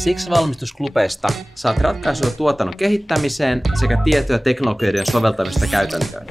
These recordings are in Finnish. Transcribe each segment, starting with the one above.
Siksi valmistusklubeista saat ratkaisuja tuotannon kehittämiseen sekä tietoja teknologioiden soveltamista käytäntöön.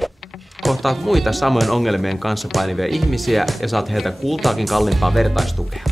Kohtaat muita samojen ongelmien kanssa painivia ihmisiä ja saat heiltä kultaakin kalliimpaa vertaistukea.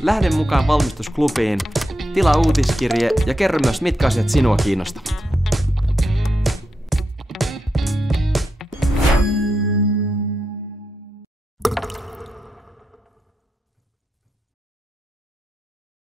Lähde mukaan valmistusklubiin, tilaa uutiskirje ja kerro myös mitkä asiat sinua kiinnostavat.